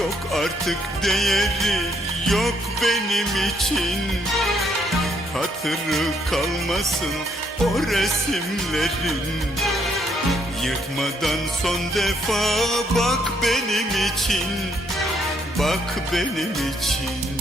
Yok artık değeri yok benim için. Hatırı kalmasın o resimlerin. Yırtmadan son defa bak benim için Bak benim için.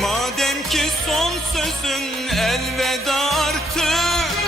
Madem ki son sözün elveda artık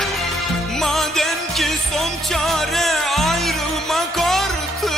Madem son çare ayrılmak artık.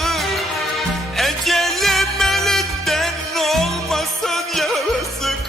Ecelim elinden olmasın yazık.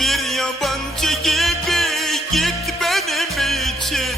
Bir yabancı gibi git benim için.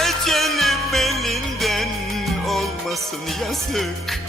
Ecelim elinden olmasın yazık.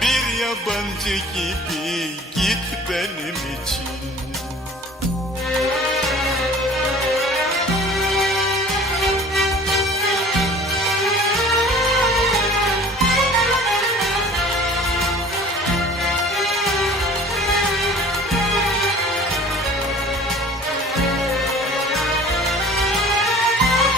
Bir yabancı gibi git benim için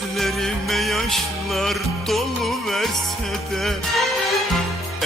Gözlerime yaşlar dolu verse de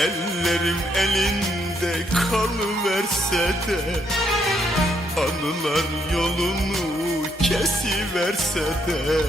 Ellerim elinde kalıverse de Anılar yolunu kesiverse de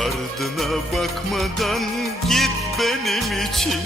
Ardına bakmadan git benim için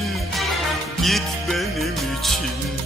Git benim için.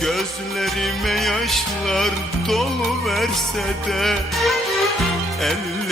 Gözlerime yaşlar dolu verse de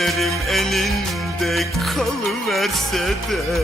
Ellerim elinde kalıverse de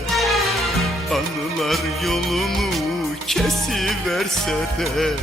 Anılar yolunu kesiverse de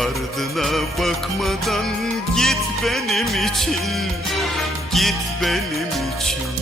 Ardına bakmadan git benim için Git benim için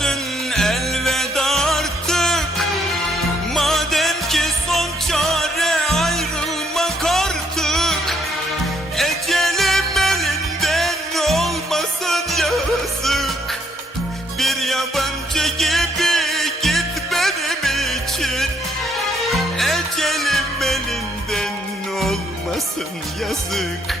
olmasın yazık.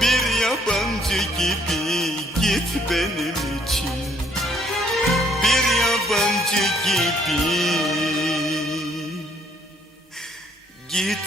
Bir yabancı gibi git benim için. Bir yabancı gibi Git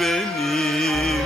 benim